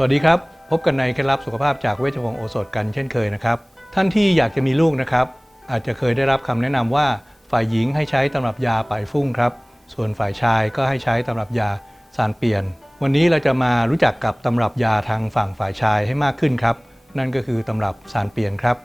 สวัสดีครับ พบกันในเคล็ดลับสุขภาพจากเวชพงศ์โอสถกันเช่นเคยนะครับ ท่านที่อยากจะมีลูกนะครับ อาจจะเคยได้รับคำแนะนำว่าฝ่ายหญิงให้ใช้ตำรับยาป่ายฟุ้งครับ ส่วนฝ่ายชายก็ให้ใช้ตำรับยาสารเปลี่ยน วันนี้เราจะมารู้จักกับตำรับยาทางฝั่งฝ่ายชายให้มากขึ้นครับ นั่นก็คือตำรับสารเปลี่ยนครับ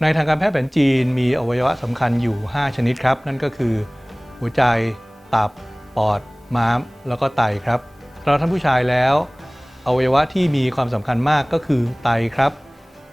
ในทางการแพทย์แผนจีนมีอวัยวะสำคัญอยู่ 5 ชนิดครับ นั่นก็คือ หัวใจ ตับ ปอด ม้าม แล้วก็ไตครับสำหรับท่านผู้ชายแล้ว อวัยวะที่มีความสำคัญมากก็คือไตครับ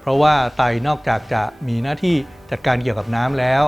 เพราะว่าไตนอกจากจะมีหน้าที่จัดการเกี่ยวกับน้ำแล้ว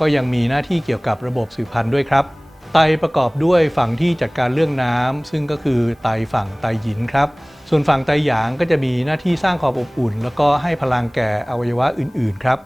ก็ยังมีหน้าที่เกี่ยวกับระบบสืบพันธุ์ด้วยครับ ไตประกอบด้วยฝั่งที่จัดการเรื่องน้ำซึ่งก็คือไตฝั่งไตหยินครับ ส่วนฝั่งไตหยางก็จะมีหน้าที่สร้างความอบอุ่น แล้วก็ให้พลังแก่อวัยวะอื่นๆครับ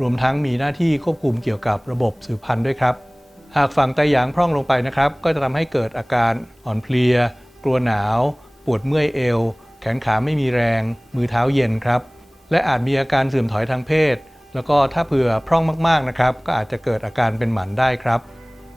รวมทั้งมีหน้าที่ควบคุมเกี่ยวกับระบบสืบพันธุ์ด้วยครับ หากฝั่งไตหยางพร่องลงไปนะครับ ก็จะทำให้เกิดอาการอ่อนเพลีย กลัวหนาว ปวดเมื่อยเอว แขนขาไม่มีแรง มือเท้าเย็นครับ และอาจมีอาการเสื่อมถอยทางเพศ แล้วก็ถ้าเผื่อพร่องมากๆนะครับ ก็อาจจะเกิดอาการเป็นหมันได้ครับ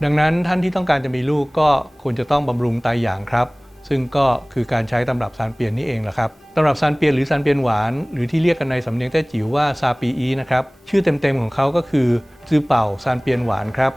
ดังนั้นท่านที่ต้องการจะมีลูกก็ควรจะต้องบำรุงไตหยางครับ ซึ่งก็คือการใช้ตำรับซานเปียนนี่เองแหละครับตำรับซานเปียนหรือซานเปียนหวาน หรือที่เรียกกันในสำเนียงแต้จิ๋วว่าซาปีอีนะครับชื่อเต็มๆของเขาก็คือจื้อเป่าซานเปียนหวานครับ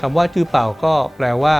คำว่าจื้อเป่าก็แปลว่า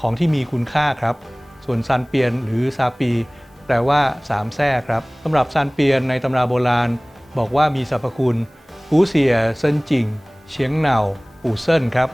ของที่มีคุณค่าครับ ส่วนซานเปียนหรือซาปี แปลว่าสามแทร่ครับสำหรับซานเปียนในตำราโบราณ บอกว่ามีสรรพคุณปูเสียเซินจิงเฉียงเหน่าปูเซินครับ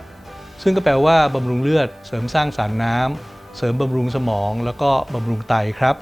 ซึ่งก็แปลว่าบำรุงเลือด เสริมสร้างสารน้ำเสริมบำรุงสมอง แล้วก็บำรุงไตครับ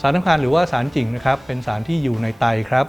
สารสำคัญหรือว่าสารจิงนะครับ เป็นสารที่อยู่ในไตครับ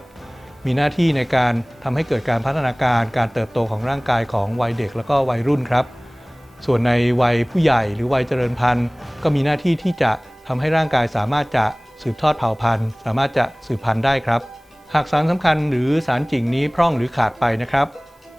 มีหน้าที่ในการทำให้เกิดการพัฒนาการการเติบโตของร่างกายของวัยเด็ก แล้วก็วัยรุ่นครับ ส่วนในวัยผู้ใหญ่หรือวัยเจริญพันธุ์ ก็มีหน้าที่ที่จะทำให้ร่างกายสามารถจะสืบทอดเผ่าพันธุ์ สามารถจะสืบพันธุ์ได้ครับ หากสารสำคัญหรือสารจิงนี้พร่องหรือขาดไปนะครับ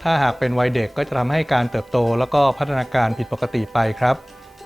ถ้าหากเป็นวัยเด็กก็จะทำให้การเติบโต แล้วก็พัฒนาการผิดปกติไปครับ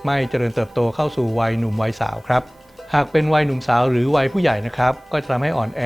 ไม่เจริญเติบโตเข้าสู่วัยหนุ่มวัยสาวครับ หากเป็นวัยหนุ่มสาวหรือวัยผู้ใหญ่นะครับ ก็จะทำให้อ่อนแอ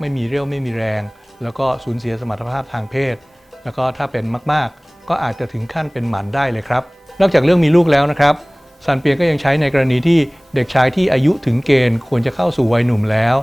ไม่มีเรี่ยวไม่มีแรง แล้วก็สูญเสียสมรรถภาพทางเพศ แล้วก็ถ้าเป็นมาก ๆ ก็อาจจะถึงขั้นเป็นหมันได้เลยครับ นอกจากเรื่องมีลูกแล้วนะครับซันเปียก็ยังใช้ในกรณีที่เด็กชายที่อายุถึงเกณฑ์ควรจะเข้าสู่วัยหนุ่มแล้ว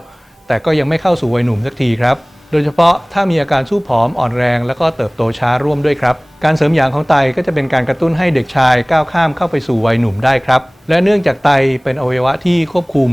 แต่ก็ยังไม่เข้าสู่วัยหนุ่มสักทีครับ โดยเฉพาะถ้ามีอาการสู้ผอมอ่อนแรง แล้วก็เติบโตช้าร่วมด้วยครับ การเสริมหยางของไตก็จะเป็นการกระตุ้นให้เด็กชายก้าวข้ามเข้าไปสู่วัยหนุ่มได้ครับ และเนื่องจากไตเป็นอวัยวะที่ควบคุม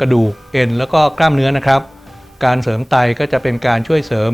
กระดูกเอ็นแล้วก็กล้ามเนื้อนะครับ การเสริมไตก็จะเป็นการช่วยเสริม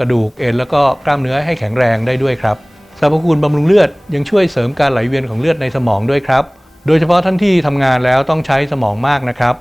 กระดูกเอ็นแล้วก็กล้ามเนื้อให้แข็งแรงได้ด้วยครับ สรรพคุณบำรุงเลือดยังช่วยเสริมการไหลเวียนของเลือดในสมองด้วยครับ โดยเฉพาะท่านที่ทำงานแล้วต้องใช้สมองมากนะครับ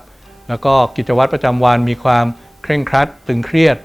แล้วก็กิจวัตรประจำวันมีความเคร่งครัด ตึงเครียด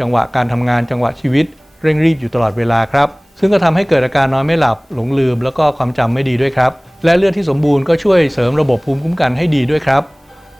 จังหวะการทำงานจังหวะชีวิต เร่งรีบอยู่ตลอดเวลาครับ ซึ่งก็ทำให้เกิดอาการนอนไม่หลับหลงลืม แล้วก็ความจำไม่ดีด้วยครับ และเลือดที่สมบูรณ์ก็ช่วยเสริมระบบภูมิคุ้มกันให้ดีด้วยครับ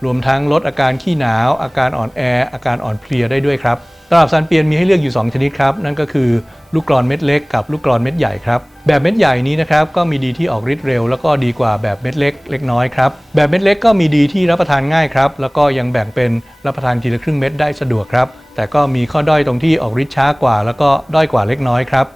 รวมทั้งลดอาการขี้หนาว อาการอ่อนแอ อาการอ่อนเพลียได้ด้วยครับ ตลับซันเปียนมีให้เลือกอยู่ 2 ชนิดครับ นั่นก็คือลูกกรอนเม็ดเล็กกับลูกกรอนเม็ดใหญ่ครับ แบบเม็ดใหญ่นี้นะครับก็มีดีที่ออกฤทธิ์เร็ว แล้วก็ดีกว่าแบบเม็ดเล็กเล็กน้อยครับแบบเม็ดเล็กก็มีดีที่รับประทานง่ายครับแล้วก็ยังแบ่งเป็นรับประทานทีละครึ่งเม็ดได้สะดวกครับแต่ก็มีข้อด้อยตรงที่ออกฤทธิ์ช้ากว่า แล้วก็ด้อยกว่าเล็กน้อยครับ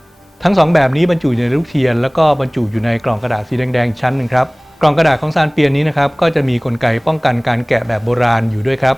ทั้ง 2 แบบนี้บรรจุอยู่ในลูกเทียน แล้วก็บรรจุอยู่ในกล่องกระดาษสีแดงๆชั้นหนึ่งครับกล่องกระดาษของซานเปียนนี้นะครับก็จะมีกลไกป้องกันการแกะแบบโบราณอยู่ด้วยครับ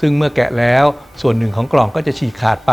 ซึ่งเมื่อแกะแล้วส่วนหนึ่งของกล่องก็จะฉีกขาดไป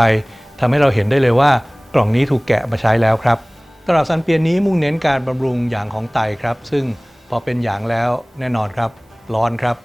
ทำให้เราเห็นได้เลยว่ากล่องนี้ถูกแกะมาใช้แล้วครับตลับซันเปียนนี้มุ่งเน้นการบำรุงอย่างของไตครับ ซึ่งพอเป็นอย่างแล้วแน่นอนครับ ร้อนครับ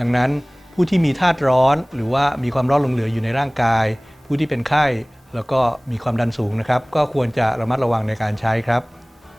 ดังนั้นผู้ที่มีธาตุร้อน หรือว่ามีความร้อนหลงเหลืออยู่ในร่างกาย ผู้ที่เป็นไข้แล้วก็มีความดันสูงนะครับ ก็ควรจะระมัดระวังในการใช้ครับ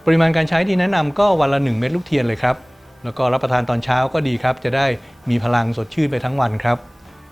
ปริมาณการใช้ที่แนะนำก็วันละ 1 เม็ดลูกเทียนเลยครับ แล้วก็รับประทานตอนเช้าก็ดีครับ จะได้มีพลังสดชื่นไปทั้งวันครับ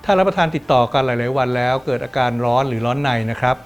ถ้ารับประทานติดต่อกันหลาย ๆ วันแล้ว เกิดอาการร้อนหรือร้อนในนะครับ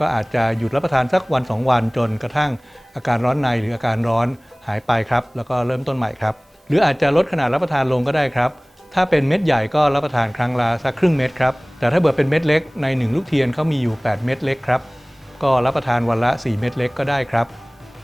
ก็อาจจะหยุดรับประทานสักวัน 2 วันจนกระทั่งอาการร้อนในหรืออาการร้อนหายไปครับ แล้วก็เริ่มต้นใหม่ครับ หรืออาจจะลดขนาดรับประทานลงก็ได้ครับ ถ้าเป็นเม็ดใหญ่ก็รับประทานครั้งละสักครึ่งเม็ดครับ แต่ถ้าเกิดเป็นเม็ดเล็กใน 1 ลูกเทียนเขามีอยู่ 8 เม็ดเล็กครับ ก็รับประทานวันละ 4 เม็ดเล็กก็ได้ครับ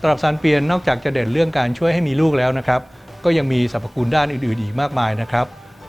ตลับซันเปียนนอกจากจะเด่นเรื่องการช่วยให้มีลูกแล้วนะครับ ก็ยังมีสรรพคุณด้านอื่น ๆ อีกมากมายนะครับ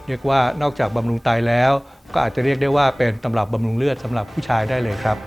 เรียกว่านอกจากบำรุงไตแล้ว ก็อาจจะเรียกได้ว่าเป็นตำรับบำรุงเลือดสำหรับผู้ชายได้เลยครับ